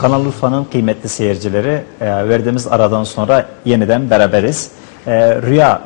Kanal Urfa'nın kıymetli seyircileri e, verdiğimiz aradan sonra yeniden beraberiz. E, rüya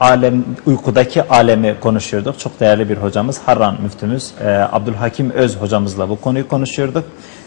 alem uykudaki alemi konuşuyorduk. Çok değerli bir hocamız Harran müftümüz e, Abdülhakim Öz hocamızla bu konuyu konuşuyorduk.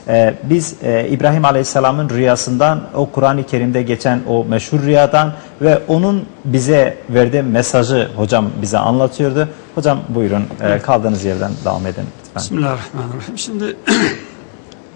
E, biz İbrahim Aleyhisselam'ın rüyasından o Kur'an-ı Kerim'de geçen o meşhur rüyadan ve onun bize verdiği mesajı hocam bize anlatıyordu. Hocam buyurun kaldığınız yerden devam edin lütfen. Bismillahirrahmanirrahim. Şimdi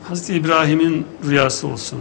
Hazreti İbrahim'in rüyası olsun,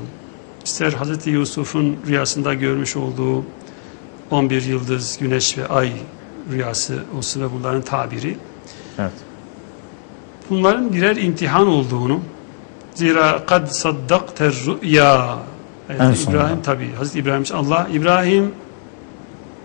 ister Hazreti Yusuf'un rüyasında görmüş olduğu 11 yıldız, güneş ve ay rüyası olsun ve bunların tabiri. Evet. Bunların birer imtihan olduğunu zira kad saddakter rüya. İbrahim tabi Hazreti İbrahim için Allah İbrahim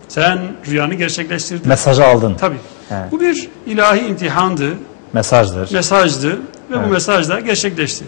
sen rüyanı gerçekleştirdin. Mesajı aldın. Tabi. Evet. Bu bir ilahi imtihandı. Mesajdır. mesajdı ve Evet. bu mesaj da gerçekleşti.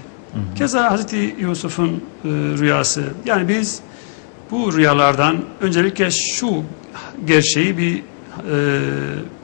Keza Hazreti Yusuf'un e, rüyası. Yani biz bu rüyalardan öncelikle şu gerçeği bir e,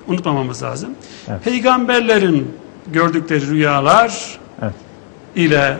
unutmamamız lazım. Evet. Peygamberlerin gördükleri rüyalar Evet. ile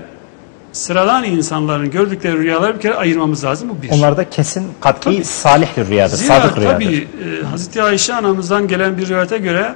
sıradan insanların gördükleri rüyaları bir kere ayırmamız lazım. Bu bir. Onlar da kesin kat'i Tabii. salih bir rüyadır, Zira sadık rüyadır. tabii e, Hazreti Ayşe anamızdan gelen bir rivayete göre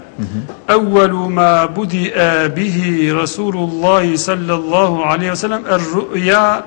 evvelu ma budi'e bihi Resulullah sallallahu aleyhi ve sellem er-rüya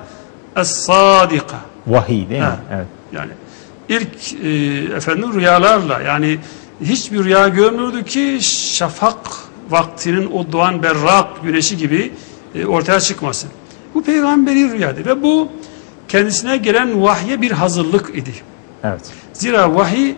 es-sadika. Vahiy değil mi? Ha. Evet. Yani ilk e, efendim rüyalarla yani hiçbir rüya görmüyordu ki şafak vaktinin o doğan berrak güneşi gibi e, ortaya çıkmasın. Bu peygamberi rüyadı ve bu kendisine gelen vahye bir hazırlık idi. Evet. Zira vahiy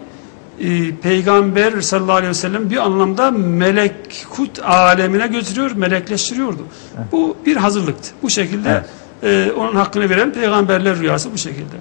e, peygamber sallallahu aleyhi ve sellem bir anlamda melekut alemine götürüyor, melekleştiriyordu. Bu bir hazırlıktı. Bu şekilde e, onun hakkını veren peygamberler rüyası bu şekilde.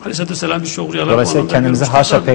Aleyhisselatü vesselam rüyalar bu Dolayısıyla kendimizi haşa Tabii.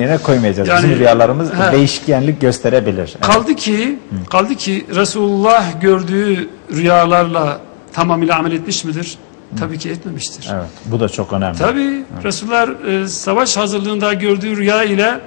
yerine koymayacağız. Yani- Bizim rüyalarımız Ha. değişkenlik gösterebilir. Evet. Kaldı ki kaldı ki Resulullah gördüğü rüyalarla tamamıyla amel etmiş midir? Tabii ki etmemiştir. Evet. Bu da çok önemli. Tabi Resulullah e, savaş hazırlığında gördüğü rüya ile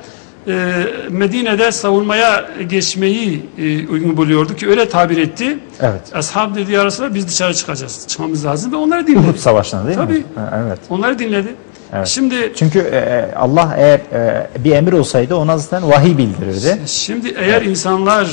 e, Medine'de savunmaya geçmeyi e, uygun buluyordu ki öyle tabir etti. Evet. Ashab dedi ya Resulallah biz dışarı çıkacağız. Çıkmamız lazım ve onları Uhud dinledi. Savaşı'nda değil mi? Tabii. Evet. Onları dinledi. Evet. Şimdi Çünkü e, Allah eğer e, bir emir olsaydı ona zaten vahiy bildirirdi. Şimdi eğer insanlar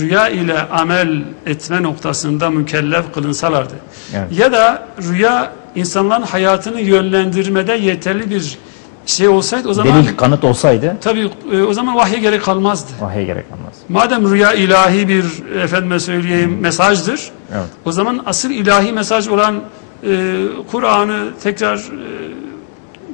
rüya ile amel etme noktasında mükellef kılınsalardı Evet. ya da rüya insanların hayatını yönlendirmede yeterli bir şey olsaydı o zaman Delil kanıt olsaydı tabii e, o zaman vahye gerek kalmazdı. vahiy gerek olmaz. Madem rüya ilahi bir efendime söyleyeyim mesajdır Evet. o zaman asıl ilahi mesaj olan e, Kur'an'ı tekrar e,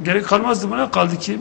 gerek kalmazdı buna kaldı ki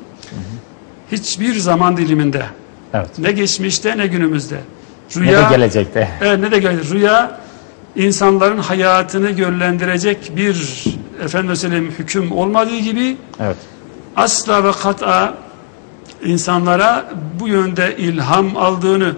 hiçbir zaman diliminde Evet. ne geçmişte ne günümüzde. Ne de Rüya, gelecekte. evet, ne de gelecek. Rüya insanların hayatını yönlendirecek bir efendim söyleyeyim hüküm olmadığı gibi Evet. asla ve kat'a insanlara bu yönde ilham aldığını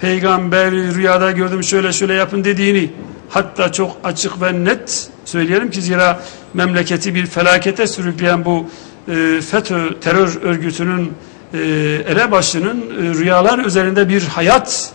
peygamberi rüyada gördüm şöyle şöyle yapın dediğini hatta çok açık ve net söyleyelim ki zira memleketi bir felakete sürükleyen bu e, FETÖ terör örgütünün e, elebaşının e, rüyalar üzerinde bir hayat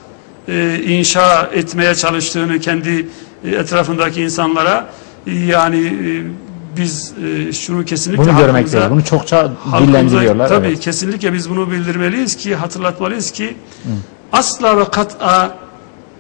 e, inşa etmeye çalıştığını kendi e, etrafındaki insanlara e, yani e, biz e, şunu kesinlikle Bunu görmek lazım. Bunu çokça dillendiriyorlar. Tabii Evet. kesinlikle biz bunu bildirmeliyiz ki hatırlatmalıyız ki asla ve kat'a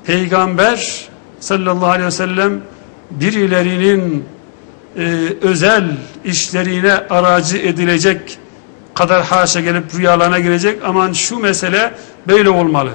peygamber sallallahu aleyhi ve sellem birilerinin e, özel işlerine aracı edilecek kadar haşa gelip rüyalarına girecek aman şu mesele böyle olmalı.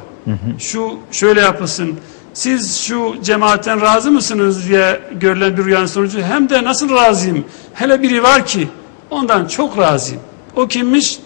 Şu şöyle yapılsın. Siz şu cemaatten razı mısınız diye görülen bir rüyanın sonucu hem de nasıl razıyım. Hele biri var ki ondan çok razıyım. O kimmiş?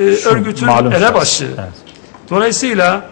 Ee, Şu örgütün elebaşı. Evet. Dolayısıyla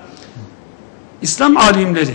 İslam alimleri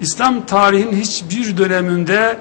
İslam tarihinin hiçbir döneminde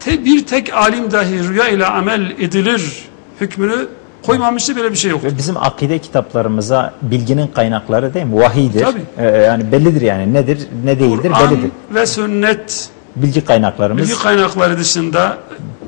te, bir tek alim dahi rüya ile amel edilir hükmünü koymamıştı böyle bir şey yok. Bizim akide kitaplarımıza bilginin kaynakları değil mi? Vahiydir. Tabii. Ee, yani bellidir yani. Nedir, ne değildir Kur'an bellidir. ve sünnet Bilgi kaynaklarımız. bilgi kaynakları dışında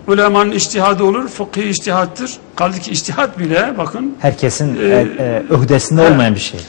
ulemanın iştihadı olur, fıkhi iştihattır. Kaldı ki iştihat bile bakın herkesin Ee, e, e, öhdesinde he. olmayan bir şey.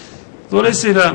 Dolayısıyla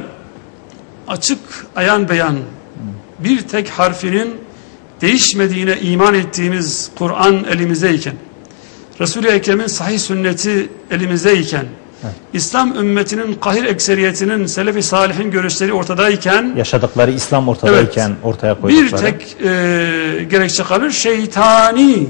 açık ayan beyan bir tek harfinin değişmediğine iman ettiğimiz Kur'an elimizdeyken, Resul-i Ekrem'in sahih sünneti elimizdeyken, İslam ümmetinin kahir ekseriyetinin selefi salihin görüşleri ortadayken Yaşadıkları İslam ortadayken ortaya koydukları. bir tek e, gerekçe kalır şeytani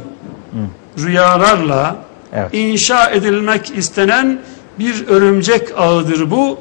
rüyalarla Evet. inşa edilmek istenen bir örümcek ağıdır bu.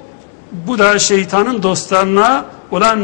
Bu da şeytanın dostlarına olan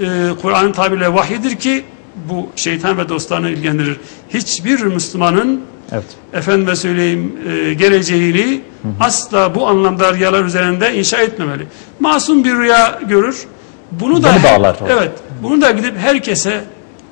e, Kur'an'ın tabiriyle vahyidir ki bu şeytan ve dostlarını ilgilendirir. Hiçbir Müslümanın Evet. efendime söyleyeyim e, geleceğini asla bu anlamda rüyalar üzerinde inşa etmemeli. Masum bir rüya görür. Bunu da Beni bağlar. evet, bunu da gidip herkese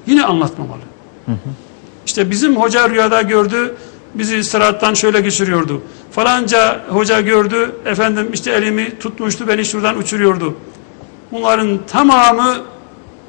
yine anlatmamalı. İşte bizim hoca rüyada gördü, bizi sırattan şöyle geçiriyordu. Falanca hoca gördü, efendim işte elimi tutmuştu, beni şuradan uçuruyordu. Bunların tamamı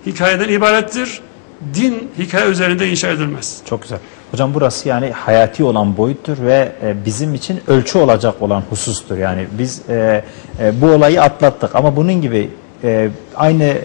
hikayeden ibarettir. Din hikaye üzerinde inşa edilmez. Çok güzel. Hocam burası yani hayati olan boyuttur ve e, bizim için ölçü olacak olan husustur. Yani biz e, e, bu olayı atlattık ama bunun gibi aynı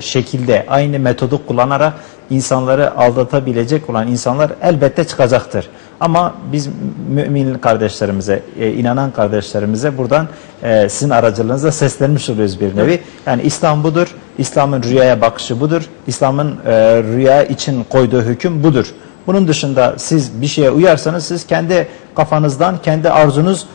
şekilde, aynı metodu kullanarak insanları aldatabilecek olan insanlar elbette çıkacaktır. Ama biz mümin kardeşlerimize, e, inanan kardeşlerimize buradan e, sizin aracılığınızla seslenmiş oluyoruz bir nevi. Yani İslam budur, İslam'ın rüyaya bakışı budur, İslam'ın e, rüya için koyduğu hüküm budur. Bunun dışında siz bir şeye uyarsanız siz kendi kafanızdan, kendi arzunuz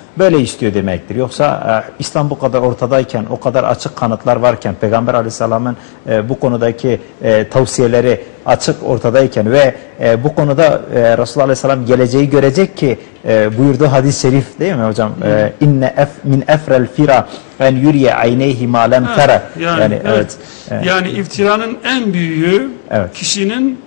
böyle istiyor demektir. Yoksa e, İslam bu kadar ortadayken, o kadar açık kanıtlar varken, Peygamber Aleyhisselam'ın e, bu konudaki e, tavsiyeleri açık ortadayken ve e, bu konuda e, Resulullah Aleyhisselam geleceği görecek ki e, buyurduğu hadis-i şerif değil mi hocam? E, İnne ef, min efrel fira en yuriye ayneyhi ma lem tera. Yani, evet. Yani iftiranın en büyüğü Evet. kişinin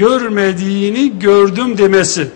görmediğini gördüm demesi.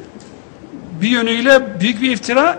Bir yönüyle büyük bir iftira.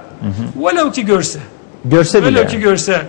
Velev ki görse. Görse bile. Velev yani. ki görse.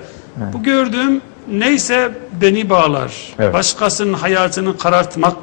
Bu gördüğüm neyse beni bağlar. Evet. Başkasının hayatını karartmak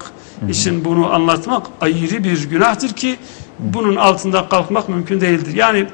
için bunu anlatmak ayrı bir günahtır ki bunun altında kalkmak mümkün değildir. Yani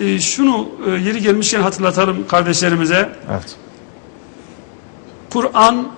e, şunu e, yeri gelmişken hatırlatalım kardeşlerimize. Evet. Kur'an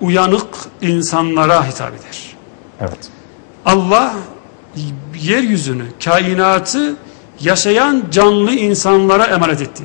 uyanık insanlara hitap eder. Evet. Allah yeryüzünü, kainatı yaşayan canlı insanlara emanet etti.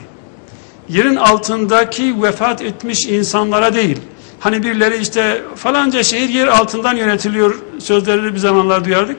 Yerin altındaki vefat etmiş insanlara değil. Hani birileri işte falanca şehir yer altından yönetiliyor sözlerini bir zamanlar duyardık.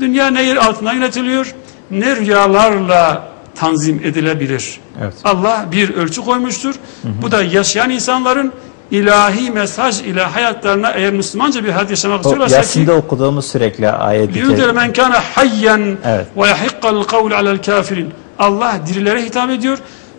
Dünya ne yer altından yönetiliyor ne rüyalarla tanzim edilebilir. Evet. Allah bir ölçü koymuştur. Bu da yaşayan insanların ilahi mesaj ile hayatlarına eğer Müslümanca bir hayat yaşamak istiyorlarsa ki okuduğumuz sürekli ayet-i Diyor men kana hayyen ve yahikkal kavl alel kafirin. Allah dirilere hitap ediyor.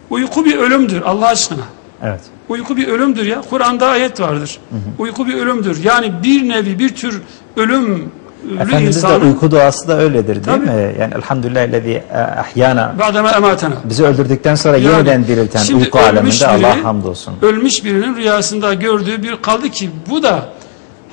Uyku bir ölümdür Allah aşkına. Evet. Uyku bir ölümdür ya. Kur'an'da ayet vardır. Hı hı. Uyku bir ölümdür. Yani bir nevi bir tür ölüm Efendimiz de insanın uyku duası da öyledir değil Tabii. mi? Yani elhamdülillahillezî ahyana ba'deme ematena. bizi öldürdükten sonra Yani yeniden dirilten şimdi uyku aleminde biri- Allah'a hamdolsun. Ölmüş birinin rüyasında gördüğü bir kaldı ki bu da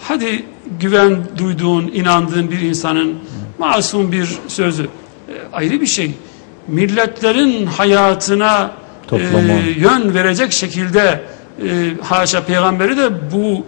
hadi güven duyduğun, inandığın bir insanın masum bir sözü. E, ayrı bir şey. Milletlerin hayatına e, yön verecek şekilde e, haşa peygamberi de bu e,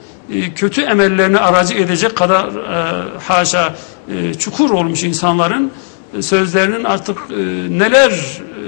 kötü emellerini aracı edecek kadar e, haşa e, çukur olmuş insanların e, sözlerinin artık e, neler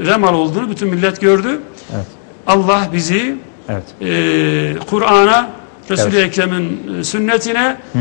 remal olduğunu bütün millet gördü. Evet. Allah bizi Evet. e, Kur'an'a, Resul-i Evet. Ekrem'in e, sünnetine e,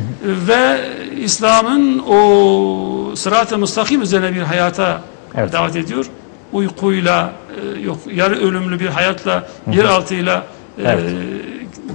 ve İslam'ın o sırat-ı müstakim üzerine bir hayata Evet. davet ediyor. Uykuyla, e, yok yarı ölümlü bir hayatla, yeraltıyla e, Evet.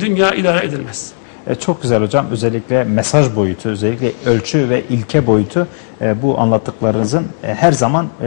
dünya idare edilmez. E, çok güzel hocam. Özellikle mesaj boyutu, özellikle ölçü ve ilke boyutu e, bu anlattıklarınızın e, her zaman e,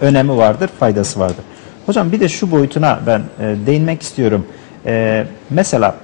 önemi vardır, faydası vardır. Hocam bir de şu boyutuna ben e, değinmek istiyorum. E, mesela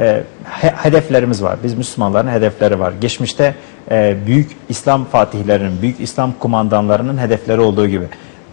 e, he- hedeflerimiz var. Biz Müslümanların hedefleri var. Geçmişte e, büyük İslam fatihlerinin, büyük İslam kumandanlarının hedefleri olduğu gibi.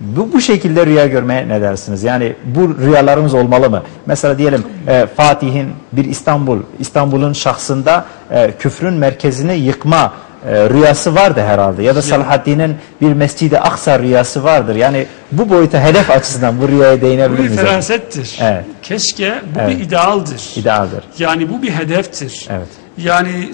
Bu, bu şekilde rüya görmeye ne dersiniz? Yani bu rüyalarımız olmalı mı? Mesela diyelim e, Fatih'in bir İstanbul, İstanbul'un şahsında e, küfrün merkezini yıkma e, rüyası vardı herhalde ya da Salahaddin'in bir Mescid-i Aksa rüyası vardır. Yani bu boyuta hedef açısından bu rüyaya Bu değinebilir bir miyiz? ferasettir. Evet. Keşke bu Evet. bir idealdir. İdealdir. Yani bu bir hedeftir. Evet. Yani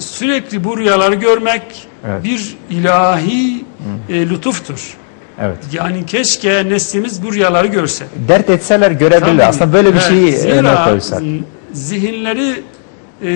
sürekli bu rüyaları görmek Evet. bir ilahi e, lütuftur. Evet. Yani keşke neslimiz bu rüyaları görse. Dert etseler görebilirler. Tabii. Aslında böyle bir Evet, şeyi zira öne koysak. zihinleri e,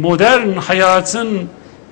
modern hayatın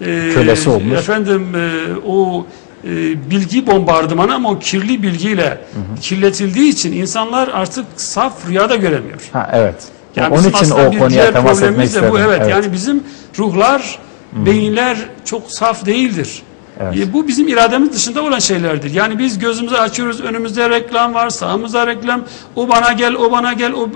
e, Kölesi olmuş. Efendim e, o e, bilgi bombardımanı ama o kirli bilgiyle kirletildiği için insanlar artık saf rüyada göremiyor. Ha evet. Yani Onun için o konuya temas etmek istedim. bu evet. Yani bizim ruhlar, beyinler çok saf değildir. Evet. E, bu bizim irademiz dışında olan şeylerdir. Yani biz gözümüzü açıyoruz, önümüzde reklam var, sağımızda reklam. O bana gel, o bana gel, o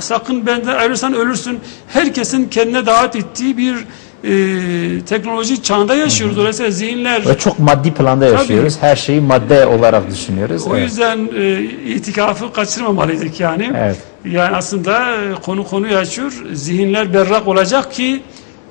sakın benden ayrılsan ölürsün. Herkesin kendine davet ettiği bir e, teknoloji çağında yaşıyoruz. Dolayısıyla zihinler Ve çok maddi planda yaşıyoruz. Her şeyi madde olarak düşünüyoruz. o Evet. yüzden e, itikafı kaçırmamalıydık yani. Evet. Yani aslında e, konu konuyu açıyor. Zihinler berrak olacak ki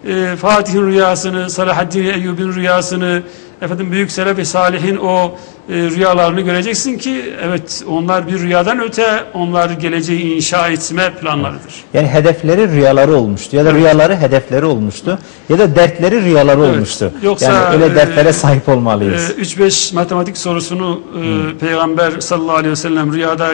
e, Fatih'in rüyasını, Salahaddin Eyyub'in rüyasını, efendim Büyük Selef-i Salih'in o e, rüyalarını göreceksin ki evet onlar bir rüyadan öte onlar geleceği inşa etme planlarıdır. Yani hedefleri rüyaları olmuştu ya da rüyaları hedefleri olmuştu ya da dertleri rüyaları Evet. olmuştu. Yoksa, yani öyle e, dertlere sahip olmalıyız. Ee, 3-5 matematik sorusunu e, Peygamber sallallahu aleyhi ve sellem rüyada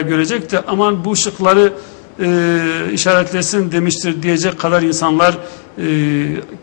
görecekti. Aman bu şıkları e, işaretlesin demiştir diyecek kadar insanlar e,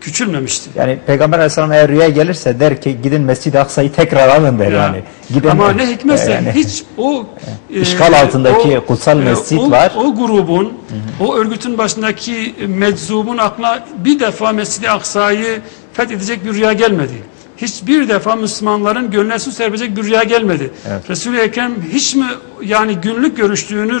küçülmemişti. Yani Peygamber Aleyhisselam eğer rüya gelirse der ki gidin Mescid-i Aksa'yı tekrar alın der Ya. yani. Gidin, Ama ne hikmetse Yani- hiç o e, İşgal altındaki kutsal mescit o, var. O grubun, o örgütün başındaki meczubun aklına bir defa Mescid-i Aksa'yı fethedecek bir rüya gelmedi. Hiçbir defa Müslümanların gönlüne su serpecek bir rüya gelmedi. Evet. Resul-i Ekrem hiç mi yani günlük görüştüğünü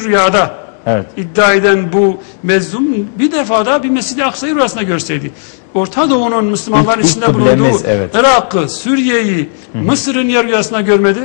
rüyada Evet. iddia eden bu meczum bir defa da bir Mescid-i Aksa'yı rüyasında görseydi. Orta Doğu'nun Müslümanların İlk- içinde bulunduğu evet. Irak'ı, Suriye'yi, Mısır'ı niye rüyasında görmedi?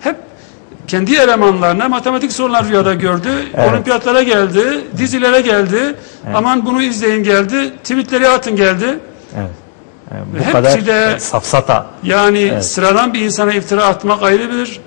Hep kendi elemanlarına matematik sorular rüyada gördü. Evet. Olimpiyatlara geldi, dizilere geldi. Aman bunu izleyin geldi. Tweetleri atın geldi. Evet. Yani bu Hepsi kadar de- safsata. Yani sıradan bir insana iftira atmak ayrı bir.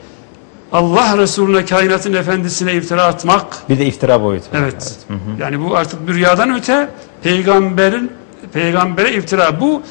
Allah Resulüne, kainatın efendisine iftira atmak Bir de iftira boyutu. var. Evet. Yani bu artık bir rüyadan öte peygamberin peygambere iftira. Bu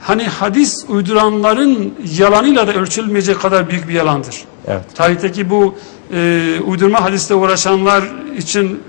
hani hadis uyduranların yalanıyla da ölçülmeyecek kadar büyük bir yalandır. Evet. Tarihteki bu e, uydurma hadiste uğraşanlar için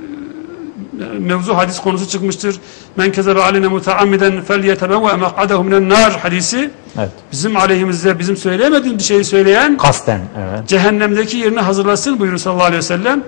mevzu hadis konusu çıkmıştır. Men kezebe aleyne muteammiden felyetebevve mek'adehu minen nar hadisi. Evet. Bizim aleyhimizde bizim söyleyemediğimiz bir şeyi söyleyen Kasten. Evet. cehennemdeki yerini hazırlasın buyuruyor sallallahu aleyhi ve sellem.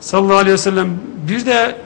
Sallallahu aleyhi ve sellem bir de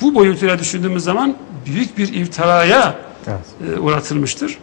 bu boyutuyla düşündüğümüz zaman büyük bir iftiraya Evet. e, uğratılmıştır.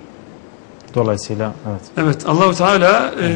Dolayısıyla evet. Evet Allahu Teala e,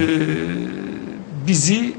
bizi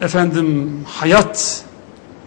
efendim hayat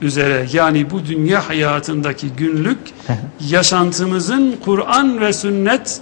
üzere yani bu dünya hayatındaki günlük yaşantımızın Kur'an ve sünnet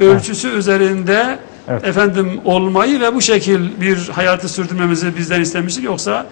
ölçüsü üzerinde Evet. efendim olmayı ve bu şekil bir hayatı sürdürmemizi bizden istemiştir. Yoksa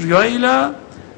rüyayla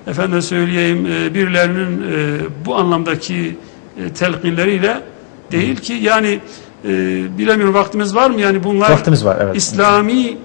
efendim söyleyeyim e, birilerinin e, bu anlamdaki e, telkinleriyle değil ki yani bilemiyorum vaktimiz var mı yani bunlar Vaktimiz var evet. İslami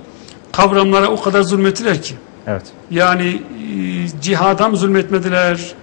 kavramlara o kadar zulmettiler ki. Evet. Yani e, cihada mı zulmetmediler,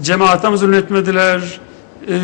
cemaata mı zulmetmediler, e,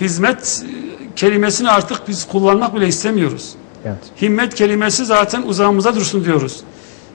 hizmet e, kelimesini artık biz kullanmak bile istemiyoruz. Evet. Himmet kelimesi zaten uzağımıza dursun diyoruz.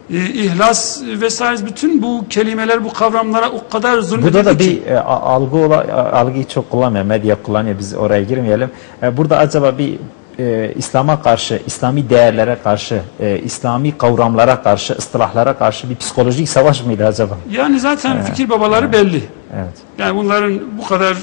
E, İhlas vesaire bütün bu kelimeler bu kavramlara o kadar zulmedildi Burada da ki. bir e, algı ola, algıyı çok kullanmıyor, medya kullanıyor. Biz oraya girmeyelim. E, burada acaba bir e, İslam'a karşı, İslami değerlere karşı, e, İslami kavramlara karşı, ıstılahlara karşı bir psikolojik savaş mıydı acaba? Yani zaten fikir babaları belli. Evet. Yani bunların bu kadar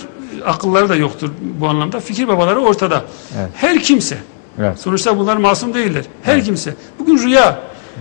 akılları da yoktur bu anlamda. Fikir babaları ortada. Evet. Her kimse. Evet. Sonuçta bunlar masum değiller. Her kimse. Bugün rüya.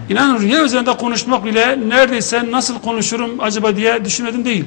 İnanın rüya üzerinde konuşmak bile neredeyse nasıl konuşurum acaba diye düşünmedim değil.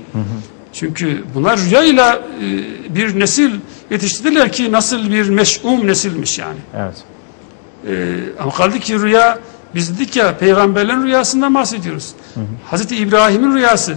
Çünkü bunlar rüyayla e, bir nesil yetiştirdiler ki nasıl bir meş'um nesilmiş yani. Evet. E, ama kaldı ki rüya biz dedik ya peygamberlerin rüyasından bahsediyoruz. Hazreti İbrahim'in rüyası,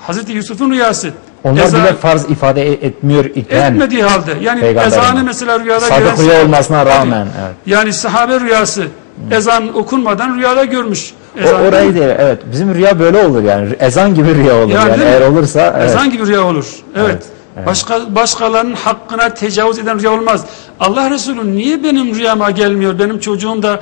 Hazreti Yusuf'un rüyası, Onlar ezan- bile farz ifade e- etmiyor iken etmediği halde yani ezanı mesela rüyada sadık gören rüya sahabe- olmasına rağmen evet. Yani sahabe rüyası ezan okunmadan rüyada görmüş. O, Ezan, orayı değil. Evet. Bizim rüya böyle olur yani. Ezan gibi rüya olur Yani yani, eğer olursa evet. Ezan gibi rüya olur. Evet. Evet, evet. Başka başkalarının hakkına tecavüz eden rüya olmaz. Allah Resulü niye benim rüyama gelmiyor? Benim çocuğum da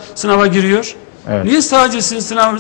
sınava giriyor. Evet. Niye sadece sizin sınav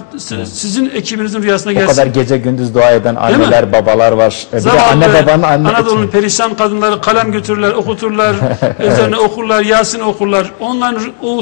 sizin ekibinizin rüyasına O gelsin? kadar gece gündüz dua eden anneler, babalar var. E, Bir Zavallı anne babanın anne Anadolu'nun perişan kadınları kalem götürürler, okuturlar, üzerine okurlar, Yasin okurlar. Onların o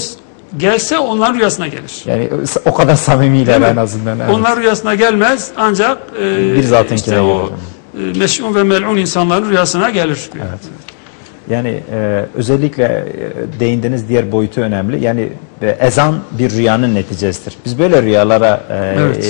gelse onların rüyasına gelir. yani o kadar samimiler en azından. evet. Onlar rüyasına gelmez ancak e, Bir zatın işte o gelir. E, meş'un ve mel'un insanların rüyasına gelir. Yani e, özellikle e, değindiğiniz diğer boyutu önemli. Yani e, ezan bir rüyanın neticesidir. Biz böyle rüyalara e, Evet.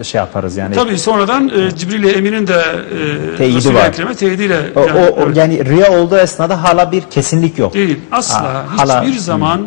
e, şey yaparız yani. Tabii sonradan e, Cibril Emin'in de e, Teyidi Resul-i var. Ekrem'e teyidiyle O, yani, o- o- evet. yani rüya olduğu esnada hala bir kesinlik yok. değil. Asla Ha, hala- hiçbir zaman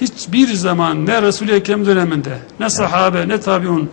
hiçbir zaman ne Resul-i Ekrem döneminde ne sahabe ne tabiun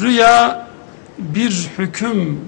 rüya bir hüküm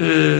e,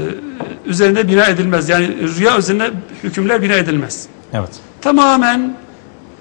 üzerine bina edilmez. Yani rüya üzerine hükümler bina edilmez. Evet. Tamamen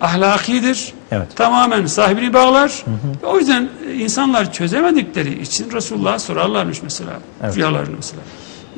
ahlakidir. Evet. Tamamen sahibini bağlar. Ve O yüzden insanlar çözemedikleri için Resulullah'a sorarlarmış mesela. Evet. Rüyalarını mesela.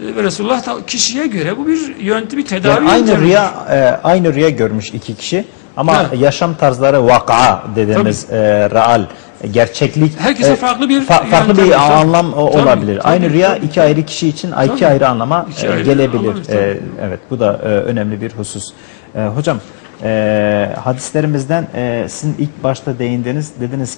E, Ve Resulullah da kişiye göre bu bir yöntem, bir tedavi Yani aynı rüya e, aynı rüya görmüş iki kişi ama Evet. yaşam tarzları vaka dediğimiz e, real gerçeklik Herkese farklı bir fa- farklı bir tabii. anlam Tabii, olabilir. tabii, aynı rüya tabii. iki ayrı kişi için iki Tabii. ayrı anlama İki e, ayrı gelebilir. E, evet bu da e, önemli bir husus. E, hocam e, hadislerimizden e, sizin ilk başta değindiniz dediniz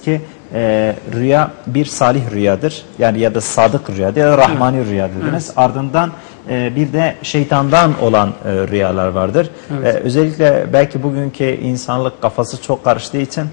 ki e, rüya bir salih rüyadır. Yani ya da sadık rüyadır ya da rahmani rüya dediniz. Ardından e, bir de şeytandan olan e, rüyalar vardır. Evet. E, özellikle belki bugünkü insanlık kafası çok karıştığı için e,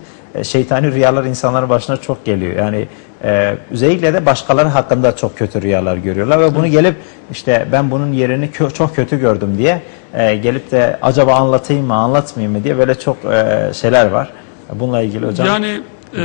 şeytani rüyalar insanların başına çok geliyor. Yani e, özellikle de başkaları hakkında çok kötü rüyalar görüyorlar ve bunu gelip işte ben bunun yerini kö- çok kötü gördüm diye e, gelip de acaba anlatayım mı anlatmayayım mı diye böyle çok e, şeyler var. Bununla ilgili hocam. Yani e,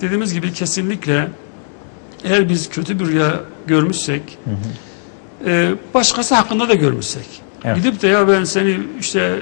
dediğimiz gibi kesinlikle eğer biz kötü bir rüya görmüşsek e, başkası hakkında da görmüşsek Evet. gidip de ya ben seni işte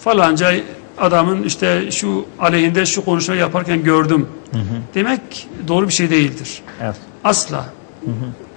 falanca adamın işte şu aleyhinde şu konuşma yaparken gördüm demek doğru bir şey değildir. Evet. Asla.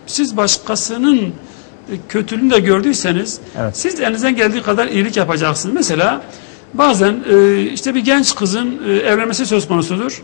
Siz başkasının kötülüğünü de gördüyseniz Evet. siz elinizden geldiği kadar iyilik yapacaksınız. Mesela bazen e, işte bir genç kızın e, evlenmesi söz konusudur.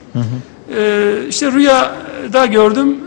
E, işte rüyada gördüm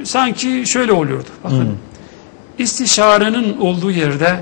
e, sanki şöyle oluyordu. Bakın istişarenin olduğu yerde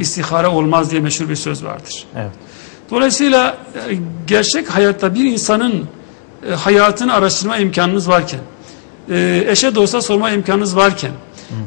istihare olmaz diye meşhur bir söz vardır. Evet. Dolayısıyla e, gerçek hayatta bir insanın e, hayatını araştırma imkanınız varken, e, eşe dosta sorma imkanınız varken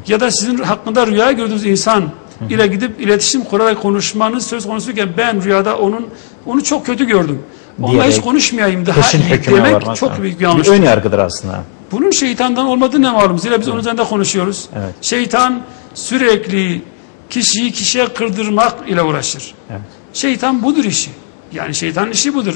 ya da sizin hakkında rüya gördüğünüz insan ile gidip iletişim kurarak konuşmanız söz konusuyken ben rüyada onun onu çok kötü gördüm. Onunla hiç konuşmayayım daha iyi demek varmak. çok büyük bir Bir yanlış. ön yargıdır aslında. Bunun şeytandan olmadığı ne malum. Zira biz onun üzerinde konuşuyoruz. Evet. Şeytan sürekli kişiyi kişiye kırdırmak ile uğraşır. Evet. Şeytan budur işi. Yani şeytanın işi budur.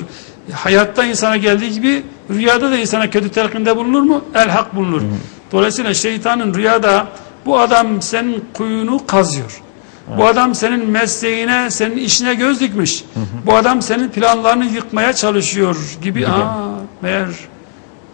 Hayatta insana geldiği gibi rüyada da insana kötü telkinde bulunur mu? El hak bulunur. Dolayısıyla şeytanın rüyada bu adam senin kuyunu kazıyor. Bu adam senin mesleğine, senin işine göz dikmiş. Bu adam senin planlarını yıkmaya çalışıyor gibi. Aa, meğer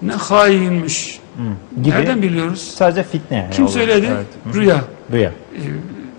ne hainmiş. Gibi. Nereden biliyoruz? Sadece fitne. yani Kim olur. söyledi? Evet. Hı. Rüya. Rüya. Ee,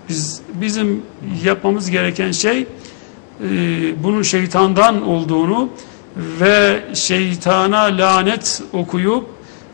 biz bizim yapmamız gereken şey bunun şeytandan olduğunu ve şeytana lanet okuyup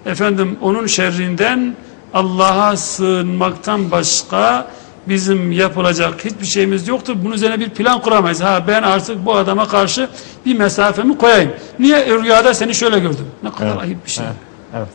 efendim onun şerrinden Allah'a sığınmaktan başka bizim yapılacak hiçbir şeyimiz yoktur. Bunun üzerine bir plan kuramayız. Ha ben artık bu adama karşı bir mesafemi koyayım. Niye rüyada seni şöyle gördüm? Ne kadar Evet. ayıp bir şey. Evet. evet.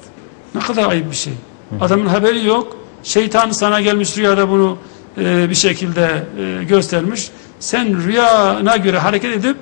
Ne kadar ayıp bir şey. Adamın haberi yok. Şeytan sana gelmiş rüyada bunu e, bir şekilde e, göstermiş. Sen rüyana göre hareket edip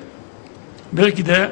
belki de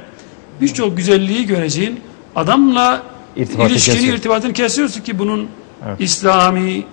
birçok güzelliği göreceğin adamla İrtibatı ilişkini, kesiyor. irtibatını kesiyorsun ki bunun Evet. İslami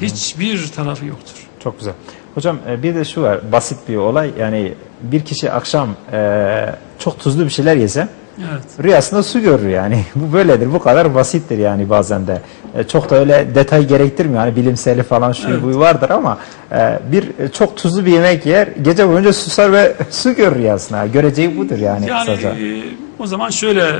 hiçbir tarafı yoktur. Çok güzel. Hocam e, bir de şu var basit bir olay yani bir kişi akşam e, çok tuzlu bir şeyler yese Evet. Rüyasında su görür yani. Bu böyledir. Bu kadar basittir yani bazen de. E, çok da öyle detay gerektirmiyor. Hani bilimseli falan şu Evet. bu vardır ama e, bir e, çok tuzlu bir yemek yer. Gece boyunca susar ve su görür rüyasında. Göreceği budur yani, Yani kısaca. e, o zaman şöyle e,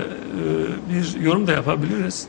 bir yorum da yapabiliriz.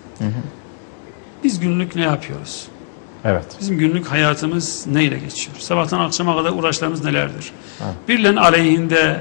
Biz günlük ne yapıyoruz? Evet. Bizim günlük hayatımız neyle geçiyor? Sabahtan akşama kadar uğraşlarımız nelerdir? Birilerinin aleyhinde,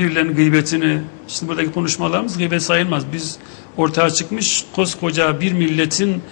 birilerinin gıybetini, şimdi buradaki konuşmalarımız gıybet sayılmaz. Biz ortaya çıkmış koskoca bir milletin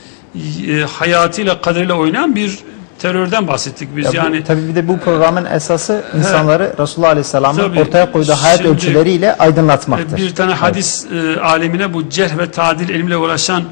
e, hayatıyla, kaderiyle oynayan bir terörden bahsettik biz. Ya bu- yani tabii bir de bu programın esası insanları Resulullah Aleyhisselam'ın ortaya koyduğu hayat Şimdi- ölçüleriyle aydınlatmaktır. Bir tane hadis e, alemine bu cerh ve tadil ilmiyle uğraşan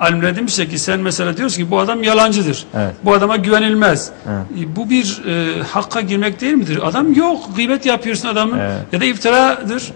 alimler demişler ki sen mesela diyorsun ki bu adam yalancıdır. Evet. Bu adama güvenilmez. E, Bu bir e, hakka girmek değil midir? Adam yok. Gıybet yapıyorsun adamın. Evet. Ya da iftiradır.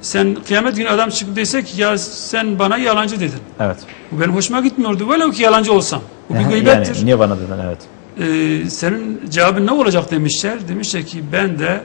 Sen kıyamet günü adam çıkıp dese ki ya sen bana yalancı dedin. Evet. Bu benim hoşuma gitmiyordu. Velev ki yalancı olsam. Bu bir Yani gıybettir. niye bana dedin evet. Ee, senin cevabın ne olacak demişler. Demişler ki ben de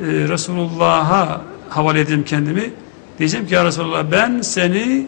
e, Resulullah'a havale edeyim kendimi. Diyeceğim ki ya Resulullah ben seni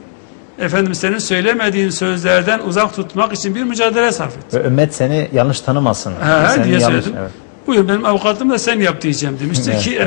efendim senin söylemediğin sözlerden uzak tutmak için bir mücadele sarf ettim. Ve ümmet seni yanlış tanımasın. He, Seni diye yanlış- söyledim. evet. Buyur benim avukatım da sen yap diyeceğim demişti Evet, ki evet.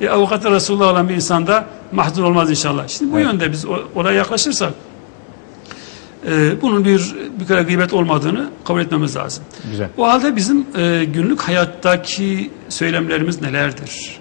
evet. E, avukatı Resulullah olan bir insanda mahzun olmaz inşallah. Şimdi bu Evet. yönde biz olaya yaklaşırsak e, bunun bir bir kere gıybet olmadığını kabul etmemiz lazım. Güzel. O halde bizim e, günlük hayattaki söylemlerimiz nelerdir?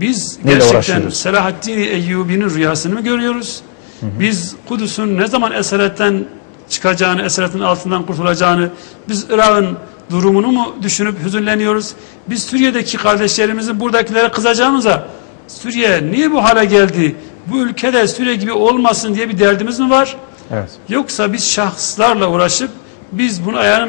Biz Neyle gerçekten? Selahaddin Eyyubi'nin rüyasını mı görüyoruz? Biz Kudüs'ün ne zaman esaretten çıkacağını, esaretin altından kurtulacağını, biz Irak'ın durumunu mu düşünüp hüzünleniyoruz? Biz Suriye'deki kardeşlerimizin buradakilere kızacağımıza, Suriye niye bu hale geldi? Bu ülkede Suriye gibi olmasın diye bir derdimiz mi var? Evet. Yoksa biz şahıslarla uğraşıp biz bunu ayağına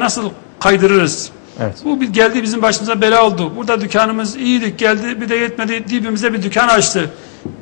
nasıl kaydırırız? Evet. Bu bir geldi bizim başımıza bela oldu. Burada dükkanımız iyiydik geldi bir de yetmedi dibimize bir dükkan açtı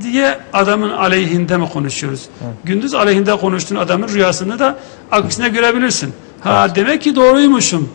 diye adamın aleyhinde mi konuşuyoruz? Gündüz aleyhinde konuştuğun adamın rüyasını da aksine görebilirsin. Ha demek ki doğruymuşum.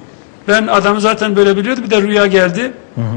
Ben adamı zaten böyle biliyordum bir de rüya geldi.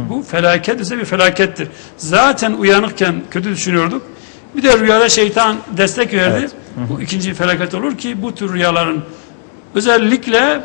Bu felaket ise bir felakettir. Zaten uyanıkken kötü düşünüyorduk. Bir de rüyada şeytan destek verdi. Bu ikinci felaket olur ki bu tür rüyaların özellikle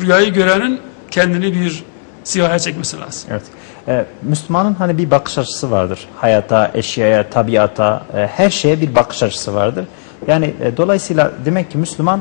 rüyayı görenin kendini bir siyahaya çekmesi lazım. Evet. Ee, Müslümanın hani bir bakış açısı vardır. Hayata, eşyaya, tabiata, e, her şeye bir bakış açısı vardır. Yani e, dolayısıyla demek ki Müslüman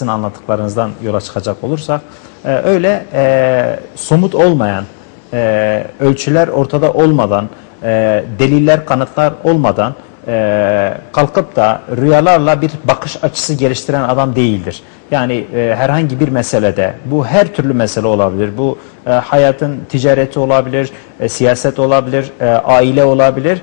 e, anlattıklarınızdan yola çıkacak olursak e, öyle e, somut olmayan, e, ölçüler ortada olmadan, e, deliller, kanıtlar olmadan e, kalkıp da rüyalarla bir bakış açısı geliştiren adam değildir. Yani e, herhangi bir meselede, bu her türlü mesele olabilir. Bu e, hayatın ticareti olabilir, e, siyaset olabilir, e, aile olabilir,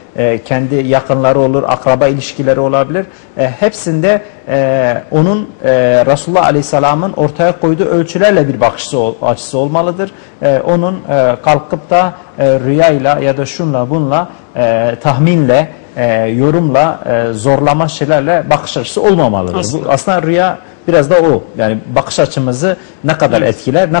e, kendi yakınları olur, akraba ilişkileri olabilir. E, hepsinde e, onun e, Resulullah Aleyhisselam'ın ortaya koyduğu ölçülerle bir bakış açısı olmalıdır. E, onun e, kalkıp da e, rüyayla ya da şunla bunla e, tahminle e, yorumla, e, zorlama şeylerle bakış açısı olmamalıdır. Aslında. Bu aslında rüya biraz da o. Yani bakış açımızı ne kadar Evet. etkiler, ne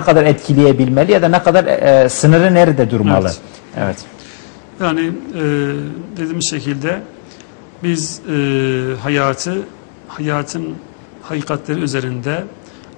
kadar etkileyebilmeli ya da ne kadar e, sınırı nerede durmalı. Evet. Evet. Yani e, dediğimiz şekilde biz e, hayatı, hayatın hakikatleri üzerinde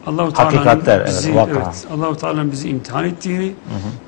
Allahu Teala'nın Hakikatler, evet, bizi vaka. evet, Allahu Teala'nın bizi imtihan ettiğini,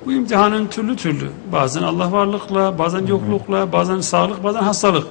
bu imtihanın türlü türlü, bazen Allah varlıkla, bazen yoklukla, bazen sağlık, bazen hastalık.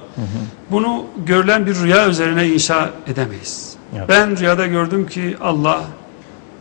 Bunu görülen bir rüya üzerine inşa edemeyiz. Evet. Ben rüyada gördüm ki Allah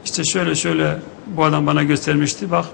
işte şöyle şöyle bu adam bana göstermişti. Bak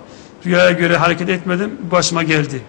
rüyaya göre hareket etmedim başıma geldi.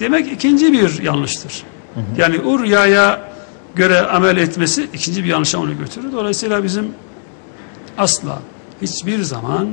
Demek ikinci bir yanlıştır. Yani o rüyaya göre amel etmesi ikinci bir yanlışa onu götürür. Dolayısıyla bizim asla hiçbir zaman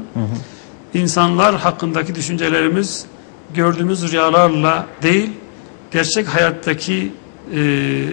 insanlar hakkındaki düşüncelerimiz gördüğümüz rüyalarla değil gerçek hayattaki e,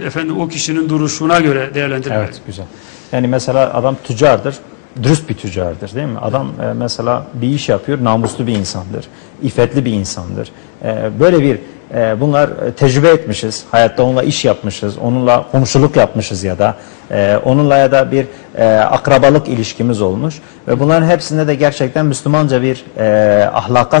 efendim o kişinin duruşuna göre değerlendirmeli. Evet, güzel. Yani mesela adam tüccardır, dürüst bir tüccardır değil mi? Adam e, mesela bir iş yapıyor, namuslu bir insandır, iffetli bir insandır. E, böyle bir e, bunlar tecrübe etmişiz. Hayatta onunla iş yapmışız. Onunla komşuluk yapmışız ya da e, onunla ya da bir e, akrabalık ilişkimiz olmuş. Ve bunların hepsinde de gerçekten Müslümanca bir e, ahlaka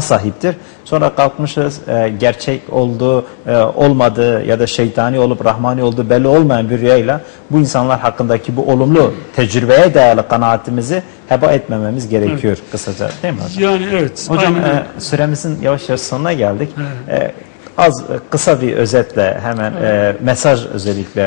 sahiptir. Sonra kalkmışız e, gerçek olduğu, e, olmadığı ya da şeytani olup rahmani olduğu belli olmayan bir rüyayla bu insanlar hakkındaki bu olumlu tecrübeye dayalı kanaatimizi heba etmememiz gerekiyor kısaca değil mi hocam? Yani evet. Hocam e, süremizin yavaş yavaş sonuna geldik. E, az e, kısa bir özetle hemen e, mesaj özellikle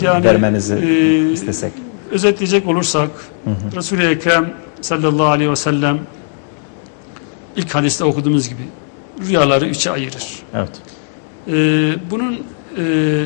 e, Yani, vermenizi e, istesek. özetleyecek olursak Resul-i Ekrem sallallahu aleyhi ve sellem ilk hadiste okuduğumuz gibi rüyaları üçe ayırır. Evet. Ee, bunun e,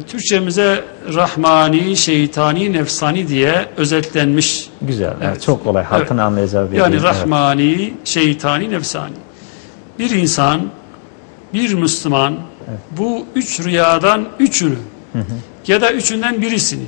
Türkçemize rahmani, şeytani, nefsani diye özetlenmiş. Güzel. Evet. Çok kolay. Halkın Evet. anlayacağı bir Yani dil, evet. rahmani, şeytani, nefsani. Bir insan, bir Müslüman bu üç rüyadan üçünü ya da üçünden birisini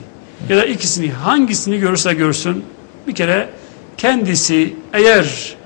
ya da ikisini hangisini görürse görsün bir kere kendisi eğer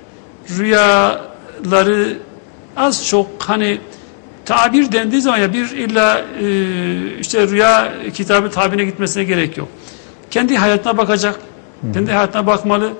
rüyaları az çok hani tabir dendiği zaman ya bir illa e, işte rüya kitabı tabirine gitmesine gerek yok. Kendi hayatına bakacak. Kendi hayatına bakmalı.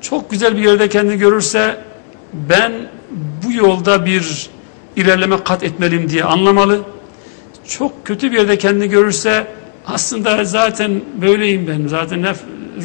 Çok güzel bir yerde kendini görürse ben bu yolda bir ilerleme kat etmeliyim diye anlamalı. Çok kötü bir yerde kendini görürse aslında zaten böyleyim ben. Zaten hep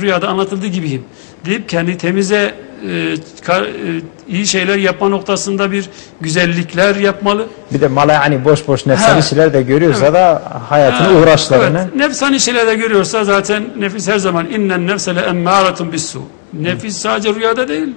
rüyada anlatıldığı gibiyim. Deyip kendi temize e, kar- e, iyi şeyler yapma noktasında bir güzellikler yapmalı. Bir de mala hani boş boş nefsani şeyler de görüyorsa da hayatını Ha, uğraşlarını Evet, nefsani şeyler de görüyorsa zaten nefis her zaman innen nefsele emmâratun bissu. Nefis sadece rüyada değil.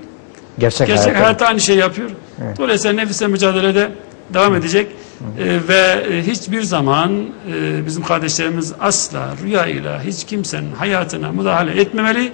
gerçek, Gerçek hayatta. hayatta aynı şey yapıyor. Dolayısıyla nefisle mücadelede devam edecek. Ee, ve e, hiçbir zaman e, bizim kardeşlerimiz asla rüya ile hiç kimsenin hayatına müdahale etmemeli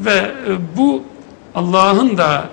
ve e, bu Allah'ın da